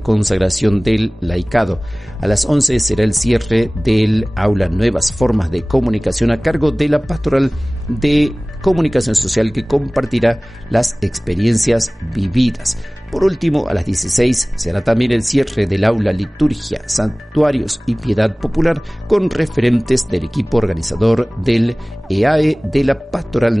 consagración del laicado. A las 11 será el cierre del aula Nuevas Formas de Comunicación a cargo de la pastoral de comunicación social que compartirá las experiencias vividas. Por último, a las 16 será también el cierre del aula Liturgia, Santuarios y Piedad Popular con referentes del equipo organizador del EAE de la Pastoral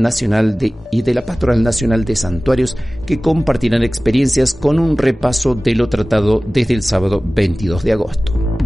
Nacional de, y de la Pastoral Nacional de Santuarios que compartirán experiencias con un repaso de lo tratado desde el sábado 22 de agosto.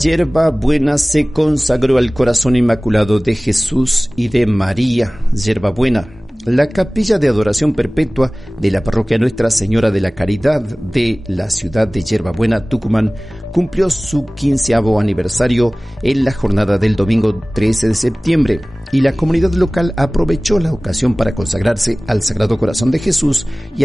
Yerba Buena se consagró al corazón inmaculado de Jesús y de María. Yerba Buena la capilla de adoración perpetua de la parroquia Nuestra Señora de la Caridad de la ciudad de Yerbabuena, Tucumán, cumplió su quinceavo aniversario en la jornada del domingo 13 de septiembre y la comunidad local aprovechó la ocasión para consagrarse al Sagrado Corazón de Jesús y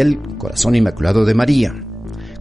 al Corazón Inmaculado de María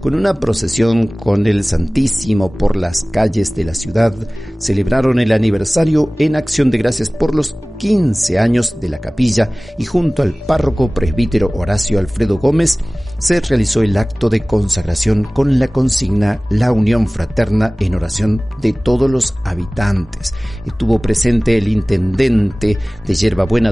con una procesión con el Santísimo por las calles de la ciudad, celebraron el aniversario en acción de gracias por los 15 años de la capilla y junto al párroco presbítero Horacio Alfredo Gómez se realizó el acto de consagración con la consigna La unión fraterna en oración de todos los habitantes. Estuvo presente el intendente de Yerbabuena,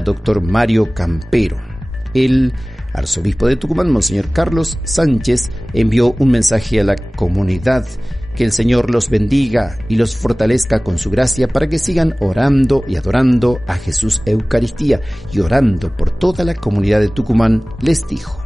doctor Mario Campero. El arzobispo de Tucumán, Monseñor Carlos Sánchez, envió un mensaje a la comunidad. Que el Señor los bendiga y los fortalezca con su gracia para que sigan orando y adorando a Jesús Eucaristía y orando por toda la comunidad de Tucumán, les dijo.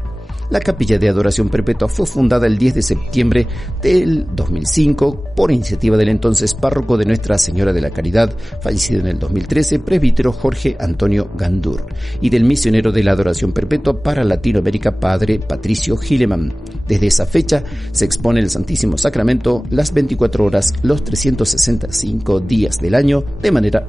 La capilla de adoración perpetua fue fundada el 10 de septiembre del 2005 por iniciativa del entonces párroco de Nuestra Señora de la Caridad, fallecido en el 2013, presbítero Jorge Antonio Gandur, y del misionero de la adoración perpetua para Latinoamérica, padre Patricio Gileman. Desde esa fecha se expone el Santísimo Sacramento las 24 horas, los 365 días del año, de manera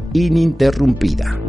ininterrumpida.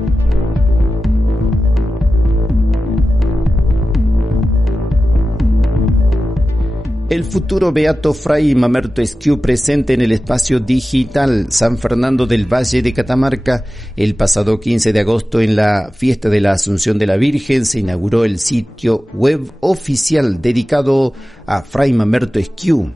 El futuro Beato Fray Mamerto Esquiu presente en el espacio digital San Fernando del Valle de Catamarca. El pasado 15 de agosto en la fiesta de la Asunción de la Virgen se inauguró el sitio web oficial dedicado a Fray Mamerto Esquiu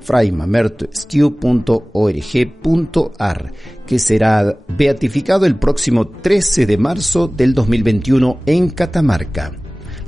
fraymamertoesquiu.org.ar, que será beatificado el próximo 13 de marzo del 2021 en Catamarca.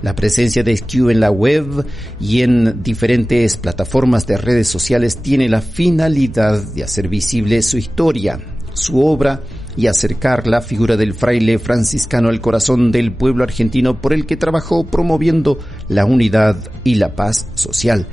La presencia de SKU en la web y en diferentes plataformas de redes sociales tiene la finalidad de hacer visible su historia, su obra y acercar la figura del fraile franciscano al corazón del pueblo argentino por el que trabajó promoviendo la unidad y la paz social.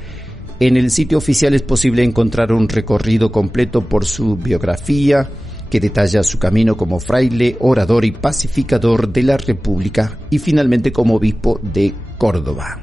En el sitio oficial es posible encontrar un recorrido completo por su biografía, que detalla su camino como fraile, orador y pacificador de la República y finalmente como obispo de Córdoba.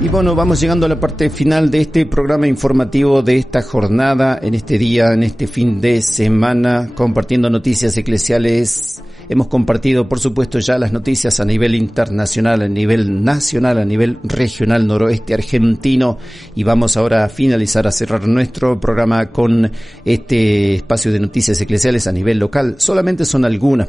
Y bueno, vamos llegando a la parte final de este programa informativo de esta jornada, en este día, en este fin de semana, compartiendo noticias eclesiales Hemos compartido, por supuesto, ya las noticias a nivel internacional, a nivel nacional, a nivel regional noroeste argentino y vamos ahora a finalizar, a cerrar nuestro programa con este espacio de noticias eclesiales a nivel local. Solamente son algunas,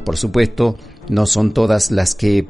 por supuesto, no son todas las que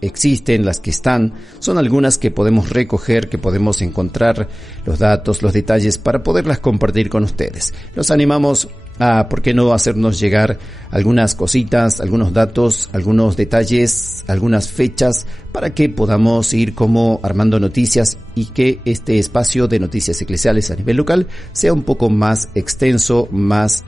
existen, las que están, son algunas que podemos recoger, que podemos encontrar los datos, los detalles para poderlas compartir con ustedes. Los animamos a, ¿por qué no hacernos llegar algunas cositas, algunos datos, algunos detalles, algunas fechas para que podamos ir como armando noticias y que este espacio de noticias eclesiales a nivel local sea un poco más extenso, más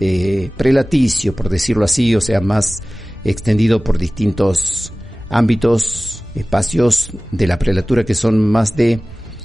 eh, prelaticio, por decirlo así, o sea, más extendido por distintos ámbitos, espacios de la prelatura que son más de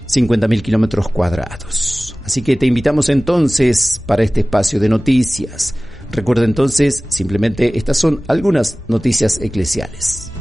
50.000 kilómetros cuadrados. Así que te invitamos entonces para este espacio de noticias. Recuerda entonces, simplemente estas son algunas noticias eclesiales.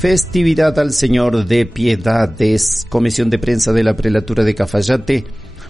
Festividad al Señor de Piedades, Comisión de Prensa de la Prelatura de Cafayate,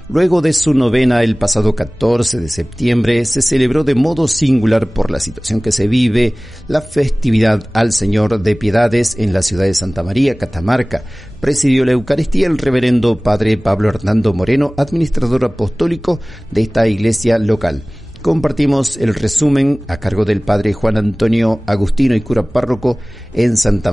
Luego de su novena el pasado 14 de septiembre se celebró de modo singular por la situación que se vive la festividad al Señor de Piedades en la ciudad de Santa María, Catamarca. Presidió la Eucaristía el reverendo Padre Pablo Hernando Moreno, administrador apostólico de esta iglesia local compartimos el resumen a cargo del padre Juan Antonio Agustino y cura párroco en Santa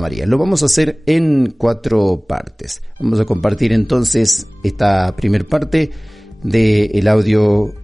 María. Lo vamos a hacer en cuatro partes. Vamos a compartir entonces esta primera parte del audio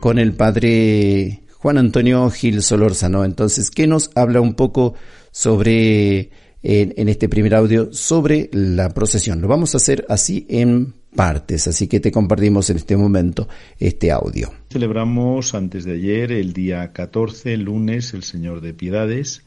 con el padre Juan Antonio Gil Solórzano. Entonces, ¿qué nos habla un poco sobre, en, en este primer audio, sobre la procesión? Lo vamos a hacer así en partes. Así que te compartimos en este momento este audio. Celebramos antes de ayer, el día 14, lunes, el Señor de Piedades.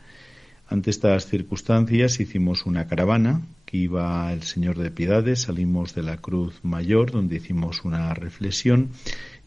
Ante estas circunstancias hicimos una caravana que iba el Señor de Piedades, salimos de la Cruz Mayor donde hicimos una reflexión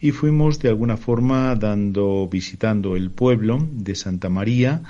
y fuimos de alguna forma dando visitando el pueblo de Santa María,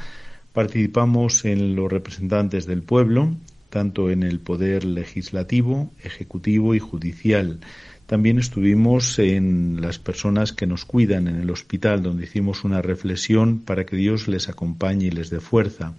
participamos en los representantes del pueblo, tanto en el poder legislativo, ejecutivo y judicial. También estuvimos en las personas que nos cuidan en el hospital, donde hicimos una reflexión para que Dios les acompañe y les dé fuerza.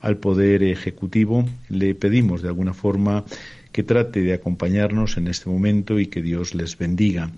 Al Poder Ejecutivo le pedimos de alguna forma que trate de acompañarnos en este momento y que Dios les bendiga.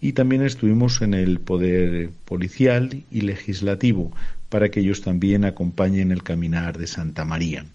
Y también estuvimos en el Poder Policial y Legislativo para que ellos también acompañen el caminar de Santa María.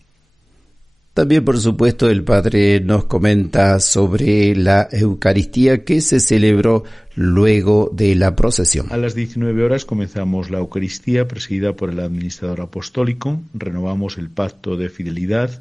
También, por supuesto, el Padre nos comenta sobre la Eucaristía que se celebró luego de la procesión. A las 19 horas comenzamos la Eucaristía presidida por el administrador apostólico. Renovamos el pacto de fidelidad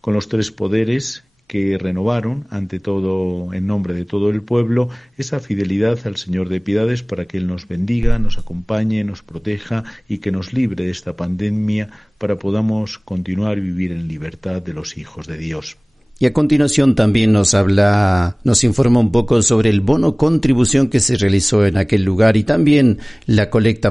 con los tres poderes que renovaron, ante todo, en nombre de todo el pueblo, esa fidelidad al Señor de piedades para que Él nos bendiga, nos acompañe, nos proteja y que nos libre de esta pandemia para podamos continuar y vivir en libertad de los hijos de Dios. Y a continuación también nos habla, nos informa un poco sobre el bono contribución que se realizó en aquel lugar y también la colecta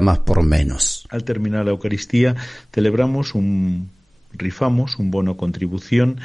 más por menos. Al terminar la Eucaristía, celebramos un, rifamos un bono contribución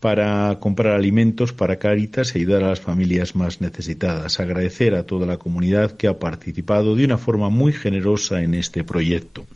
para comprar alimentos para Caritas y ayudar a las familias más necesitadas. Agradecer a toda la comunidad que ha participado de una forma muy generosa en este proyecto.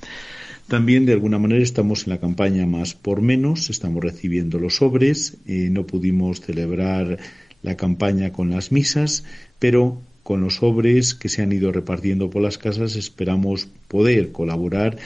También, de alguna manera, estamos en la campaña Más por Menos, estamos recibiendo los sobres, eh, no pudimos celebrar la campaña con las misas, pero con los sobres que se han ido repartiendo por las casas esperamos poder colaborar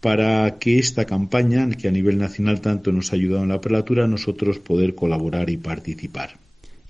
para que esta campaña, que a nivel nacional tanto nos ha ayudado en la prelatura, nosotros poder colaborar y participar.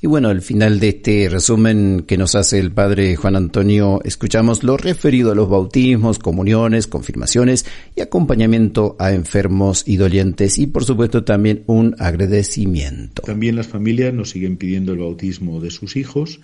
Y bueno, al final de este resumen que nos hace el padre Juan Antonio, escuchamos lo referido a los bautismos, comuniones, confirmaciones y acompañamiento a enfermos y dolientes y por supuesto también un agradecimiento. También las familias nos siguen pidiendo el bautismo de sus hijos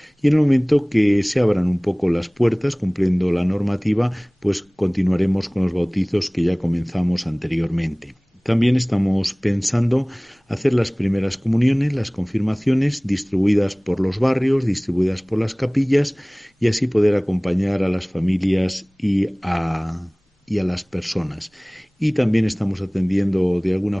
y en el momento que se abran un poco las puertas, cumpliendo la normativa, pues continuaremos con los bautizos que ya comenzamos anteriormente. También estamos pensando hacer las primeras comuniones, las confirmaciones, distribuidas por los barrios, distribuidas por las capillas, y así poder acompañar a las familias y a, y a las personas. Y también estamos atendiendo de alguna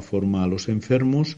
forma a los enfermos,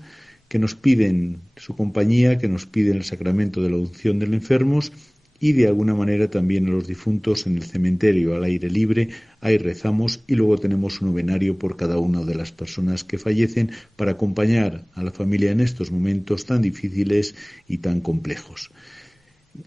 que nos piden su compañía, que nos piden el sacramento de la unción de los enfermos y de alguna manera también a los difuntos en el cementerio al aire libre. Ahí rezamos y luego tenemos un novenario por cada una de las personas que fallecen para acompañar a la familia en estos momentos tan difíciles y tan complejos.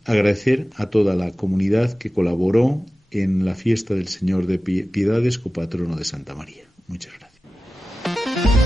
Agradecer a toda la comunidad que colaboró en la fiesta del Señor de Piedades, copatrono de Santa María. Muchas gracias.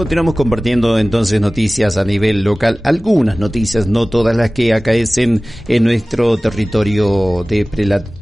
Continuamos compartiendo entonces noticias a nivel local, algunas noticias, no todas las que acaecen en nuestro territorio de,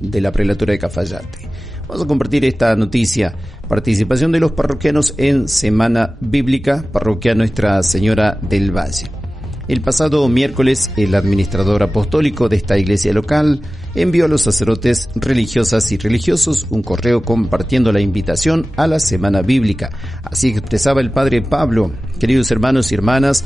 de la prelatura de Cafayate. Vamos a compartir esta noticia. Participación de los parroquianos en Semana Bíblica, parroquia Nuestra Señora del Valle. El pasado miércoles, el administrador apostólico de esta iglesia local envió a los sacerdotes religiosas y religiosos un correo compartiendo la invitación a la semana bíblica. Así expresaba el padre Pablo. Queridos hermanos y hermanas,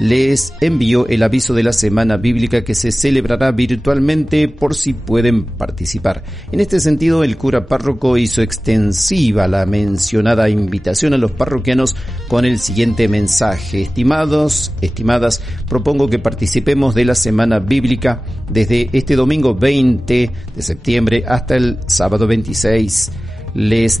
les envió el aviso de la semana bíblica que se celebrará virtualmente por si pueden participar. En este sentido, el cura párroco hizo extensiva la mencionada invitación a los parroquianos con el siguiente mensaje. Estimados, estimadas, propongo que participemos de la semana bíblica desde este domingo 20 de septiembre hasta el sábado 26. Les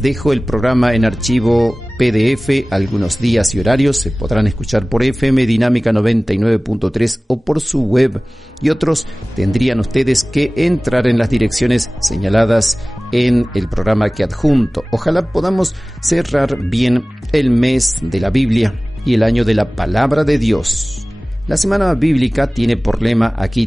dejo el programa en archivo PDF, algunos días y horarios se podrán escuchar por FM Dinámica 99.3 o por su web y otros tendrían ustedes que entrar en las direcciones señaladas en el programa que adjunto. Ojalá podamos cerrar bien el mes de la Biblia y el año de la palabra de Dios. La Semana Bíblica tiene por lema Aquí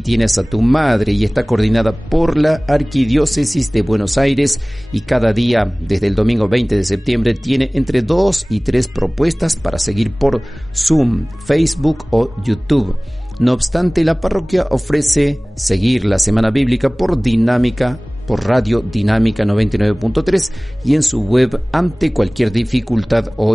tienes a tu madre y está coordinada por la Arquidiócesis de Buenos Aires y cada día desde el domingo 20 de septiembre tiene entre dos y tres propuestas para seguir por Zoom, Facebook o YouTube. No obstante, la parroquia ofrece seguir la Semana Bíblica por dinámica por Radio Dinámica 99.3 y en su web ante cualquier dificultad o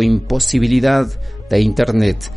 imposibilidad de Internet.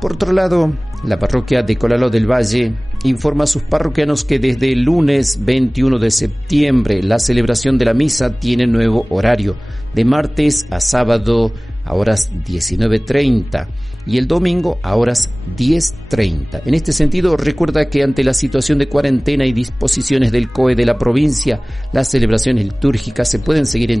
Por otro lado, la parroquia de Colalo del Valle informa a sus parroquianos que desde el lunes 21 de septiembre la celebración de la misa tiene nuevo horario, de martes a sábado a horas 19.30 y el domingo a horas 10.30. En este sentido, recuerda que ante la situación de cuarentena y disposiciones del COE de la provincia, las celebraciones litúrgicas se pueden seguir en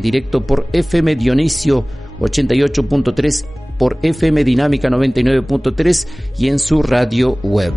directo por FM Dionisio 88.3 por FM Dinámica 99.3 y en su radio web.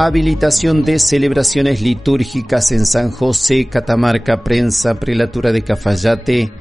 Habilitación de celebraciones litúrgicas en San José, Catamarca, Prensa, Prelatura de Cafayate.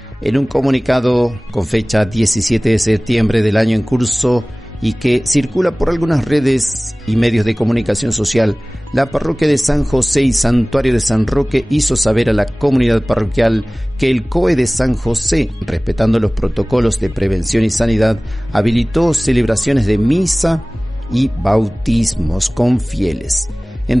En un comunicado con fecha 17 de septiembre del año en curso, y que circula por algunas redes y medios de comunicación social, la parroquia de San José y Santuario de San Roque hizo saber a la comunidad parroquial que el COE de San José, respetando los protocolos de prevención y sanidad, habilitó celebraciones de misa y bautismos con fieles. En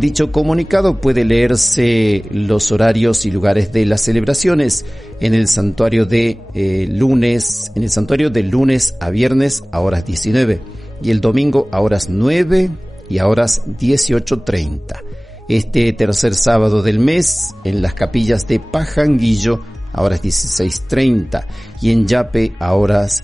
dicho comunicado puede leerse los horarios y lugares de las celebraciones en el santuario de eh, lunes, en el santuario de lunes a viernes a horas 19 y el domingo a horas 9 y a horas 18.30. Este tercer sábado del mes en las capillas de Pajanguillo a horas 16.30 y en Yape a horas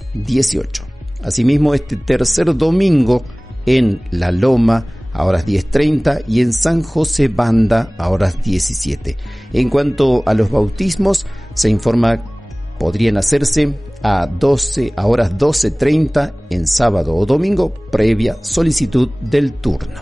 18. Asimismo, este tercer domingo en La Loma a horas 10.30 y en San José Banda a horas 17. En cuanto a los bautismos, se informa podrían hacerse a 12 a horas 12.30 en sábado o domingo previa solicitud del turno.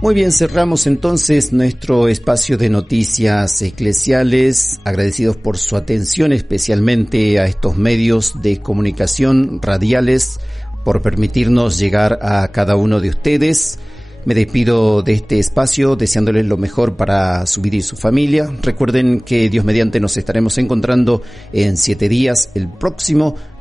Muy bien, cerramos entonces nuestro espacio de noticias eclesiales, agradecidos por su atención especialmente a estos medios de comunicación radiales por permitirnos llegar a cada uno de ustedes. Me despido de este espacio deseándoles lo mejor para su vida y su familia. Recuerden que Dios mediante nos estaremos encontrando en siete días, el próximo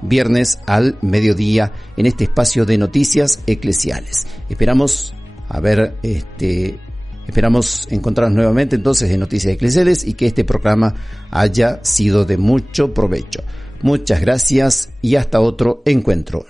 viernes al mediodía, en este espacio de noticias eclesiales. Esperamos a ver, este, esperamos encontrarnos nuevamente entonces en Noticias Eclesiales y que este programa haya sido de mucho provecho. Muchas gracias y hasta otro encuentro.